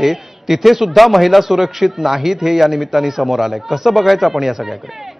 असते तिथे सुद्धा महिला सुरक्षित नाहीत हे या निमित्ताने समोर आलंय. कसं बघायचं आपण या सगळ्याकडे?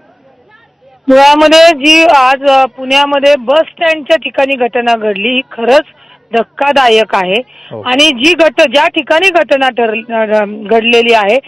मुळामध्ये जी आज पुण्यामध्ये बस स्टँडच्या ठिकाणी घटना घडली ही खरंच धक्कादायक आहे. हो. आणि जी घट ज्या ठिकाणी घटना घडलेली आहे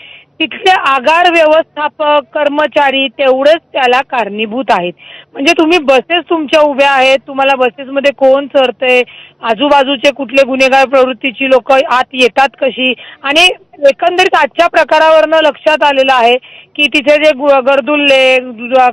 तिथले आगार व्यवस्थापक कर्मचारी तेवढेच त्याला कारणीभूत आहेत. म्हणजे तुम्ही बसेस तुमच्या उभ्या आहेत तुम्हाला बसेसमध्ये कोण चढतंय आजूबाजूचे कुठले गुन्हेगार प्रवृत्तीची लोक आत येतात कशी? आणि एकंदरीत आजच्या प्रकारावरनं लक्षात आलेलं आहे की तिथे जे गर्दुल्ले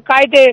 काय ते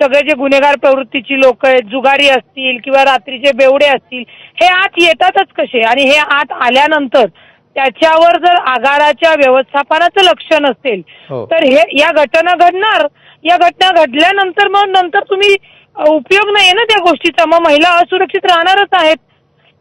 सगळे जे गुन्हेगार प्रवृत्तीची लोक आहेत जुगारी असतील किंवा रात्रीचे बेवडे असतील हे आत येतातच कसे? आणि हे आत आल्यानंतर त्याच्यावर जर आगाराच्या व्यवस्थापनाचं लक्ष नसेल हो. तर हे या घटना घडणार. या घटना घडल्यानंतर मग नंतर तुम्ही अ, उपयोग नाही ना त्या गोष्टीचा. मग महिला असुरक्षित राहणारच आहेत.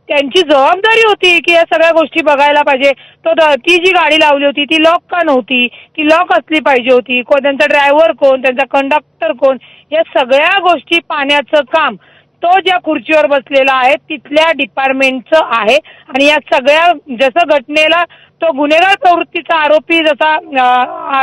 त्यांची जबाबदारी होती की या सगळ्या गोष्टी बघायला पाहिजे. तो द- ती जी गाडी लावली होती ती लॉक का नव्हती? ती लॉक असली पाहिजे होती. कोण त्यांचा ड्रायव्हर कोण? त्यांचा कंडक्टर कोण? या सगळ्या गोष्टी पाण्याचं काम. तो ज्या खुर्चीवर बसलेला आहे तिथल्या डिपार्टमेंटचं आहे. आणि या सगळ्या जसं घटनेला तो गुन्हेगार प्रवृत्तीचा आरोपी जसा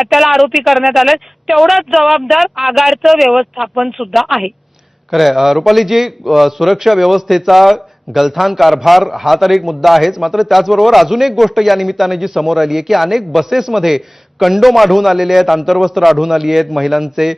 त्याला आरोपी करण्यात आलाय तेवढाच जबाबदार आगारचं व्यवस्थापन सुद्धा आहे. खरं अ, रुपालीजी सुरक्षा व्यवस्थेचा गलथान कारभार हा तर एक मुद्दा आहेच. मात्र त्याचबरोबर अजून एक गोष्ट या निमित्ताने जी समोर आली आहे की अनेक बसेसमध्ये कंडोम आढळून आलेले आहेत आंतरवस्त्र आढळून आली आहेत महिलांचे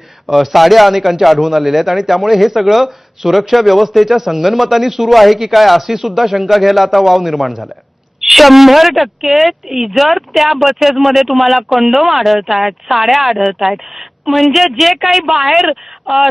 साड्या अनेकांच्या आढळून आलेल्या आहेत आणि त्यामुळे हे सगळं सुरक्षा व्यवस्थेच्या संगनमताने सुरू आहे की काय अशी सुद्धा शंका घ्यायला आता वाव निर्माण झाला आहे शंभर टक्के जर त्या बसेसमध्ये तुम्हाला कंडोम आढळत आहेत साड्या आढळत आहेत म्हणजे जे काही बाहेर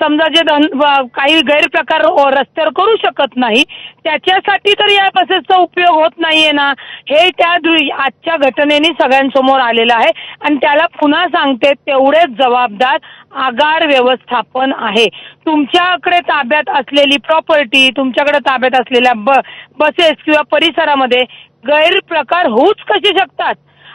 समजा जे धन काही गैरप्रकार रस्त्यावर करू शकत नाही त्याच्यासाठी तर या बसेसचा उपयोग होत नाहीये ना. हे त्या दृ- आजच्या घटनेने सगळ्यांसमोर आलेलं आहे. आणि त्याला पुन्हा सांगते तेवढेच जबाबदार आगार व्यवस्थापन आहे. तुमच्याकडे ताब्यात असलेली प्रॉपर्टी तुमच्याकडे ताब्यात असलेल्या ब बसेस किंवा परिसरामध्ये गैरप्रकार होऊच कसे शकतात?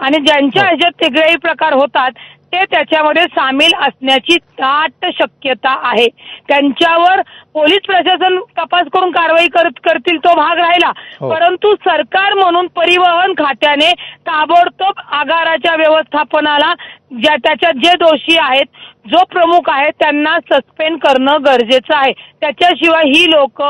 आणि ज्यांच्या ह्याच्यात ते गैरप्रकार होतात ते त्याच्यामध्ये सामील असण्याची दाट शक्यता आहे. त्यांच्यावर पोलीस प्रशासन तपास करून कारवाई करत करतील तो भाग राहिला. हो. परंतु सरकार म्हणून परिवहन खात्याने ताबडतोब आगाराच्या व्यवस्थापनाला ज्या त्याच्यात जे दोषी आहेत जो प्रमुख आहे त्यांना सस्पेंड करणं गरजेचं आहे. त्याच्याशिवाय ही लोक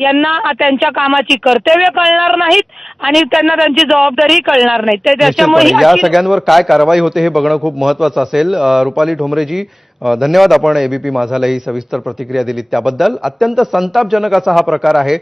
यांना त्यांच्या कामाची कर्तव्य कळणार नाहीत आणि त्यांना त्यांची जबाबदारी कळणार नाही त्याच्यामुळे या सगळ्यांवर काय कारवाई होते हे बघणं खूप महत्वाचं असेल. रुपाली ठोंबरेजी धन्यवाद. आपण एबीपी माझाला ही सविस्तर प्रतिक्रिया दिली त्याबद्दल. अत्यंत संतापजनक असा हा प्रकार आहे.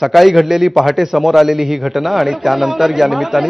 सकाळी घडलेली पहाटे समोर आलेली ही घटना आणि त्यानंतर या निमित्ताने